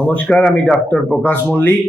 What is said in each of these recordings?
নমস্কার, আমি ডাক্তার প্রকাশ মল্লিক।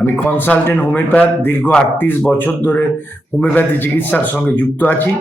আমি কনসালটেন্ট হোমিওপ্যাথ দীর্ঘ আটত্রিশ বছর ধরে হোমিওপ্যাথি চিকিৎসার সঙ্গে যুক্ত আছি।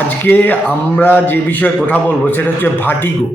আজকে আমরা যে বিষয়ে কথা বলব সেটা হচ্ছে ভাটিগো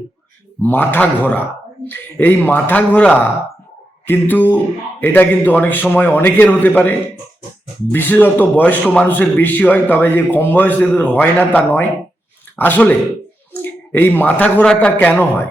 মাথা ঘোরা এই মাথা ঘোরা কিন্তু, এটা কিন্তু অনেক সময় অনেকের হতে পারে। বিশেষত বয়স্ক মানুষের বেশি হয়, তবে যে কম বয়সীদের হয় না তা নয়। আসলে এই মাথা ঘোরাটা কেন হয়?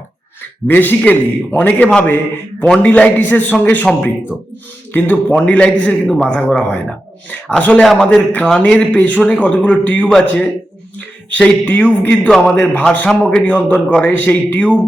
বেসিক্যালি অনেকে ভাবে পন্ডিলাইটিসের সঙ্গে সম্পৃক্ত, কিন্তু পন্ডিলাইটিসের কিন্তু মাথা ঘোরা হয় না। আসলে আমাদের কানের পেছনে কতগুলো টিউব আছে, সেই টিউব কিন্তু আমাদের ভারসাম্যকে নিয়ন্ত্রণ করে, সেই টিউব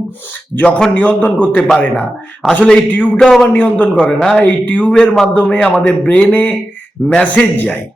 যখন নিয়ন্ত্রণ করতে পারে না, আসলে এই টিউবটাও আবার নিয়ন্ত্রণ করে না, এই টিউবের মাধ্যমে আমাদের ব্রেনে মেসেজ যায়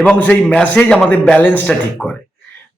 এবং সেই মেসেজ আমাদের ব্যালেন্সটা ঠিক করে।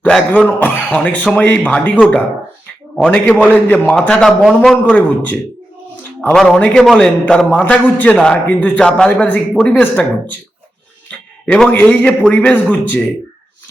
তো এখন অনেক সময় এই ভাটিগোটা অনেকে বলেন যে মাথাটা বনবন করে ঘুরছে। আবার অনেকে বলেন তার মাথা ঘুরছে না, কিন্তু পারিপার্শ্বিক পরিবেশটা ঘুরছে। এবং এই যে পরিবেশ ঘুরছে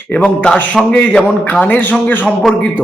এবং তার সঙ্গে যেমন কানের সঙ্গে সম্পর্কিত,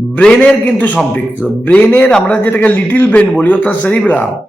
ব্রেনের কিন্তু সম্পৃক্ত। ব্রেনের আমরা যেটাকে লিটিল ব্রেন বলি, অর্থাৎ সেরিব্রাম,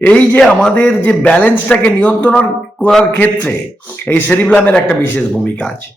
এই যে আমাদের যে ব্যালেন্সটাকে নিয়ন্ত্রণ করার ক্ষেত্রে এই সেরিব্রামের একটা বিশেষ ভূমিকা আছে।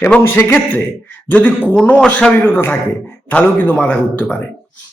এবং সেক্ষেত্রে যদি কোনো অস্বাভাবিকতা থাকে তাহলেও কিন্তু মাথা ঘুরতে পারে।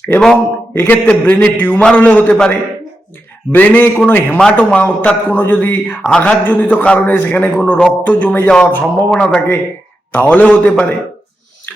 এবং এক্ষেত্রে ব্রেনে টিউমার হলে হতে পারে। ব্রেনে কোনো হেমাটোমা, অর্থাৎ কোনো যদি আঘাতজনিত কারণে সেখানে কোনো রক্ত জমে যাওয়ার সম্ভাবনা থাকে তাহলে হতে পারে।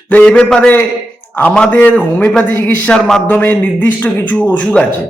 তো এ ব্যাপারে আমাদের হোমিওপ্যাথি চিকিৎসার মাধ্যমে নির্দিষ্ট কিছু ওষুধ আছে।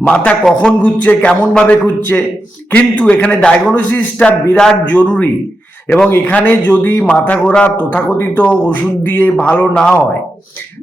মাথা কখন ঘুরছে, কেমনভাবে ঘুরছে, কিন্তু এখানে ডায়াগনোসিসটা বিরাট জরুরি। এবং এখানে যদি মাথা ঘোরা তথাকথিত ওষুধ দিয়ে ভালো না হয়,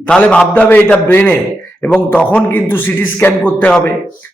তাহলে ভাবতে হবে এটা ব্রেনের এবং তখন কিন্তু সিটি স্ক্যান করতে হবে।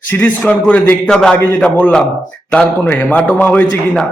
সিটি স্ক্যান করে দেখতে হবে আগে যেটা বললাম, তার কোনো হেমাটোমা হয়েছে কিনা,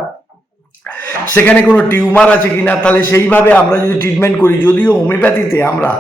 সেখানে কোনো টিউমার আছে কিনা, তাহলে সেইভাবে আমরা যদি ট্রিটমেন্ট করি, যদিও হোমিওপ্যাথিতে আমরা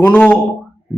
কোনো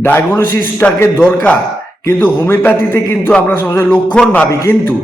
ডায়াগনোসিসটাকে দরকার কিন্তু হোমিওপ্যাথিতে কিন্তু আমরা সবসময় লক্ষণ ভাবি, কিন্তু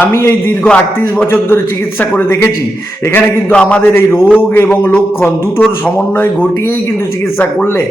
আমি এই দীর্ঘ আটত্রিশ বছর ধরে চিকিৎসা করে দেখেছি, এখানে কিন্তু আমাদের এই রোগ এবং লক্ষণ দুটোর সমন্বয় ঘটিয়েই কিন্তু চিকিৎসা করলে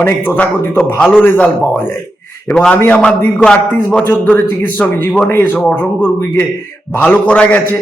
অনেক তথাকথিত ভালো রেজাল্ট পাওয়া যায়। এবং আমি আমার দীর্ঘ আটত্রিশ বছর ধরে চিকিৎসক জীবনে এসব অসংখ্য রুগীকে ভালো করা গেছে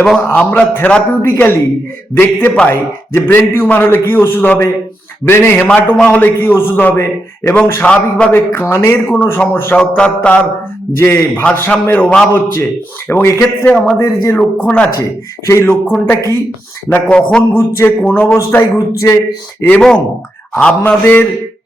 এবং আমরা থেরাপিউটিক্যালি দেখতে পাই যে ব্রেন টিউমার হলে কি ওষুধ হবে, ব্রেনে হেমাটোমা হলে কি ওষুধ হবে এবং স্বাভাবিকভাবে কানের কোনো সমস্যা, অর্থাৎ তার যে ভারসাম্যের অভাব হচ্ছে এবং এক্ষেত্রে আমাদের যে লক্ষণ আছে সেই লক্ষণটা কি? না কখন ঘুরছে, কোন অবস্থায় ঘুরছে এবং আপনাদের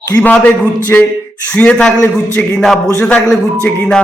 কীভাবে ঘুরছে? শুয়ে থাকলে ঘুরছে কিনা, বসে থাকলে ঘুরছে কিনা,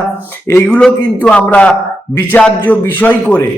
এইগুলো কিন্তু আমরা বিচার্য বিষয় করে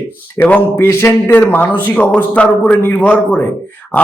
এবং পেশেন্টের মানসিক অবস্থার উপরে নির্ভর করে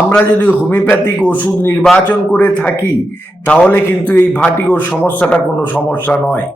আমরা যদি হোমিওপ্যাথিক ওষুধ নির্বাচন করে থাকি, তাহলে কিন্তু এই ভাটিগোর সমস্যাটা কোনো সমস্যা নয়।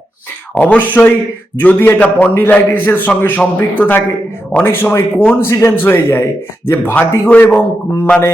অবশ্যই যদি এটা পন্ডিলাইটিসের সঙ্গে সম্পৃক্ত থাকে, অনেক সময় কোনসিডেন্স হয়ে যায় যে ভাটিগো এবং মানে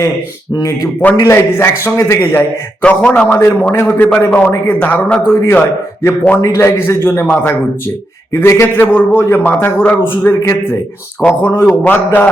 পন্ডিলাইটিস একসঙ্গে থেকে যায়, তখন আমাদের মনে হতে পারে বা অনেকের ধারণা তৈরি হয় যে পন্ডিলাইটিসের জন্য মাথা ঘুরছে। কিন্তু এক্ষেত্রে বলব যে মাথা ঘোরার ওষুধের ক্ষেত্রে কখনোই ওভার দ্য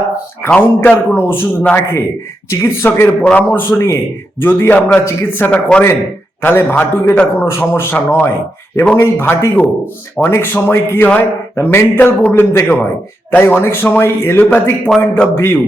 কাউন্টার কোনো ওষুধ না খেয়ে চিকিৎসকের পরামর্শ নিয়ে যদি আমরা চিকিৎসাটা করেন তাহলে ভাটুকেটা কোনো সমস্যা নয়। এবং এই ভাটিগো, অনেক সময় কি হয়? মেন্টাল প্রবলেম থেকে হয়। তাই অনেক সময় এলোপ্যাথিক পয়েন্ট অফ ভিউ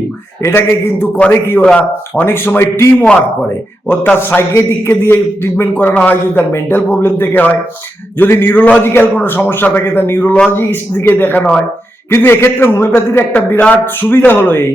এটাকে কিন্তু করে কি ওরা? অনেক সময় টিম ওয়ার্ক করে অর্থাৎ সাইকেটিককে দিয়ে ট্রিটমেন্ট করানো হয় যদি তার মেন্টাল প্রবলেম থেকে হয়। যদি নিউরোলজিক্যাল কোনো সমস্যা থাকে তার নিউরোলজিস্ট দিকে দেখানো হয়। কিন্তু এক্ষেত্রে হোমিওপ্যাথির একটা বিরাট সুবিধা হলো এই,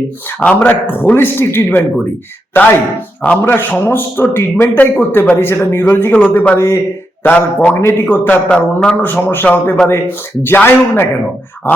আমরা হোলিস্টিক ট্রিটমেন্ট করি। তাই আমরা সমস্ত ট্রিটমেন্টটাই করতে পারি, সেটা নিউরোলজিক্যাল হতে পারে তার কগনেটিক অর্থাৎ তার অন্যান্য সমস্যা হতে পারে, যাই হোক না কেন,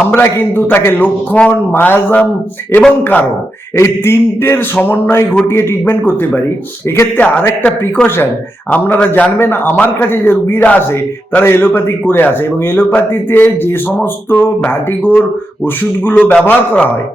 আমরা কিন্তু তাকে লক্ষণ, মায়াজাম এবং কারণ এই তিনটের সমন্বয় ঘটিয়ে ট্রিটমেন্ট করতে পারি। এক্ষেত্রে আরেকটা প্রিকশন আপনারা জানবেন আমার কাছে যে রুগীরা আসে তারা এলোপ্যাথিক করে আসে এবং এলোপ্যাথিতে যে সমস্ত ভ্যাটিগোর ওষুধগুলো ব্যবহার করা হয়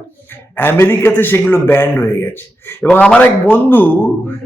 আমেরিকাতে সেগুলো ব্যান্ড হয়ে গেছে। এবং আমার এক বন্ধু,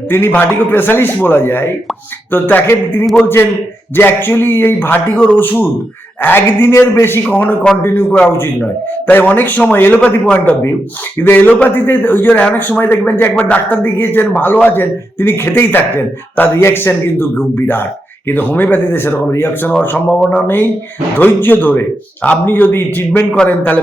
তিনি ভাটিগো স্পেশালিস্ট বলা যায়, তো তাকে তিনি বলছেন যে অ্যাকচুয়ালি এই ভাটিগোর ওষুধ একদিনের বেশি কখনো কন্টিনিউ করা উচিত নয়। তাই অনেক সময় এলোপ্যাথি পয়েন্ট অফ ভিউ কিন্তু এলোপ্যাথিতে ওই জন্য অনেক সময় দেখবেন যে একবার ডাক্তার দেখিয়েছেন, ভালো আছেন, তিনি খেতেই থাকতেন। তার রিয়াকশন কিন্তু বিরাট। কিন্তু হোমিওপ্যাথিতে সেরকম রিয়াকশন হওয়ার সম্ভাবনা নেই। ধৈর্য ধরে আপনি যদি ট্রিটমেন্ট করেন, তাহলে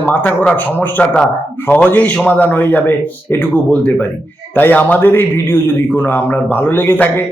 মাথা করার সমস্যাটা সহজেই সমাধান হয়ে যাবে, এটুকু বলতে পারি। তাই আমাদের এই ভিডিও যদি কোনো আপনার ভালো লেগে থাকে,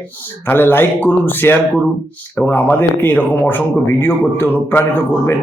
তাহলে লাইক করুন শেয়ার করুন, এবং আমাদেরকে এরকম অসংখ্য ভিডিও করতে অনুপ্রাণিত করবেন।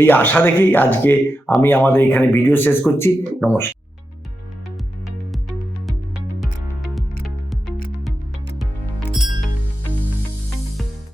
এই আশা রেখেই আজকে আমি আমাদের এখানে ভিডিও শেষ করছি। নমস্কার।